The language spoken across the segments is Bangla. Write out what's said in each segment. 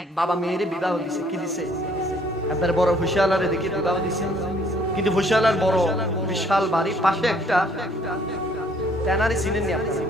এক বাবা মেয়েরে বিবাহ দিছে, কি দিছে? একবার বড় হুশিয়ালারে দেখে বিবাহ দিছে। কিন্তু হুশিয়ালার বড় বিশাল বাড়ি, পাশে একটা ট্যানারি চিনেন নি আপনারা।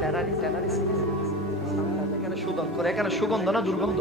Tannery tannery? এখানে সুগন্ধ না দুর্গন্ধ?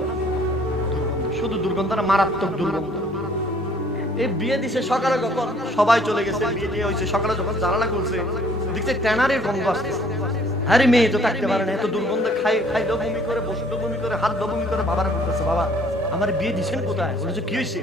শুধু দুর্গন্ধ না, মারাত্মক দুর্গন্ধ। এই বিয়ে দিছে সকালে যখন, সবাই চলে গেছে, বিয়ে দিয়ে হয়েছে সকালে যখন জানালা খুলছে, দেখছে ট্যানারের গন্ধ আসতেছে। আরে মেয়ে তো থাকতে পারে না, এত দুর্গন্ধ, খাই করে বমি করে, হাত করে, বাবার বলতেছে, বাবা, আমার বিয়ে দিছেন কোথায়? বলেছে, কি হয়েছে?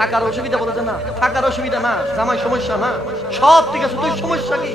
টাকার অসুবিধা, বলেছে, না টাকার অসুবিধা না, জামাই সমস্যা না, সব ঠিক আছে সমস্যা কি?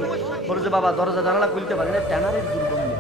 বলেছে, বাবা, দরজা, জানালা খুলতে পারে না, ট্যানারের দুর্গন্ধ।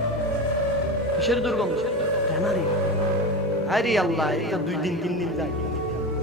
কিসের দুর্গন্ধ? ট্যানারি আরে আল্লাহ দুই দিন, তিন দিন যায়।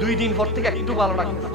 দুই দিন পর থেকে একটু ভালো লাগছে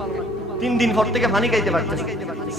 তিন দিন পর থেকে পানি খাইতে পারতেছে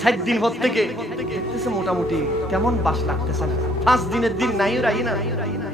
ষাট দিন পর থেকে দেখতেছে মোটামুটি কেমন বাস লাগতেছে না। পাঁচ দিনের দিন নাইর আই না।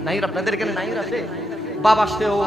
নাইর আপনাদের এখানে নাইর আছে? বাবা আসছে, ও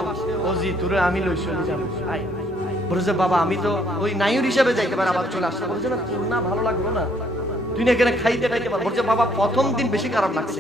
ও জি, তোরে আমি লইছি আমি যাব। আয়। বলেছে বাবা, আমি তো ওই নাইর হিসেবে যাইতে পারে, আবার চলে আসছে বলছে না, তোর না ভালো লাগল না। তুই না এখানে খাইতে খাইতে পার বলছে বাবা, প্রথম দিন বেশি খারাপ লাগছে।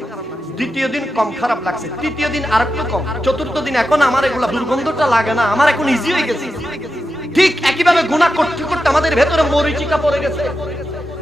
দ্বিতীয় দিন কম খারাপ লাগছে। তৃতীয় দিন আর একটু কম। চতুর্থ দিন এখন আমার এগুলা দুর্গন্ধটা লাগে না। আমার এখন ইজি হয়ে গেছে। ঠিক একইভাবে গুনাহ করতে করতে আমাদের ভেতরে মরিচিকা পড়ে গেছে।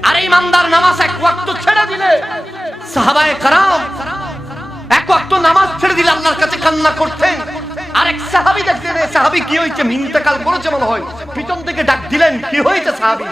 আর এই মান্দার নামাজ এক ওয়াক্ত ছেড়ে দিলে, সাহাবায়ে কারাম এক ওয়াক্ত নামাজ ছেড়ে দিলে আল্লাহর কাছে কান্না করতেন। আরেক সাহাবী দেখলেন এই সাহাবী, কি হয়েছে? ইন্তেকাল করেছে মনে হয়। পিছন থেকে ডাক দিলেন, কি হয়েছে সাহাবী?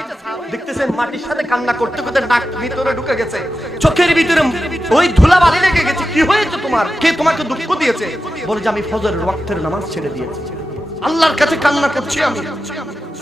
দেখতেছেন, মাটির সাথে কান্না করতে করতে নাক ভিতরে ঢুকে গেছে। চোখের ভিতরে ওই ধুলাবালি লেগে গেছে, কি হয়েছে তোমার? কে তোমাকে দুঃখ দিয়েছে? বলে যে, আমি ফজরের ওয়াক্তের নামাজ ছেড়ে দিয়েছি। আল্লাহর কাছে কান্না করছি আমি।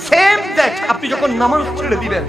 সেম দেখ আপনি যখন নামাজ ছেড়ে দিবেন,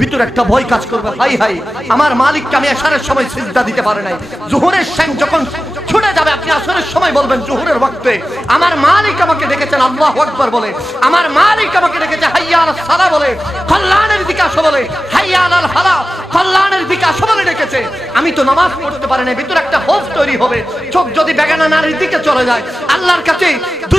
ভিতরে একটা ভয় কাজ করবে। হাই হাই, আমার মালিককে আমি আসারের সময় সিজদা দিতে পারে নাই। জোহরের শ্যাম যখন ছুটে যাবে, আপনি আসরের সময় বলবেন, জোহরের ওয়াক্তে আমার মালিক আমাকে ডেকেছেন, আল্লাহ আকবার বলে। আমার মালিক আমাকে ডেকেছে, হাইয়া আল সালা বলে। কল্যাণের দিকে আসো বলে, হাইয়া আল হালা কল্যাণের দিকে আসো বলে ডেকেছে। আমি তো নামাজ পড়তে পারি না ভিতরে একটা হোফ তৈরি হবে। চোখ যদি বেগানা নারীর দিকে চলে যায়, আল্লাহর কাছে দু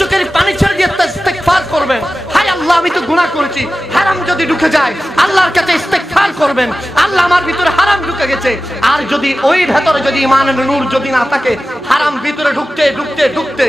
চোখের পানি ছেড়ে দিয়ে ইস্তেগফার করবেন হায় আল্লাহ আমি তো গুনাহ করেছি, হারাম যদি ঢুকে যায়, আল্লাহর কাছে ইস্তেগফার করবেন। আল্লাহ আমার ভিতরে হারাম ঢুকে গেছে। আর যদি ওই ভেতরে যদি ইমানের নূর যদি না থাকে, হারাম ভিতরে ঢুকতে ঢুকতে ঢুকতে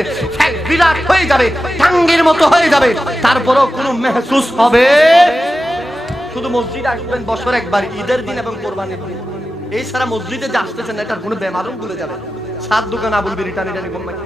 এক বিরাট হয়ে যাবে, টাঙ্গির মতো হয়ে যাবে। তারপরেও কোনো মেহসুস হবে? শুধু মসজিদে আসবেন বছর একবার, ঈদের দিন এবং কোরবানির দিন। এই সারা মসজিদে যে আসতেছেন, এটার কোনো বেমালুম ভুলে যাবে। সাত দোকান আবুল বিরি টানি টানি বোম্বাই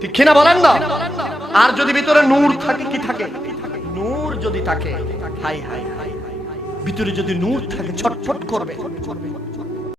ঠিক কিনা বলেন না আর যদি ভিতরে নূর থাকে, কি থাকে? যদি থাকে হাই হাই হাই ভিতরে যদি নূর থাকে ছটফট করবে।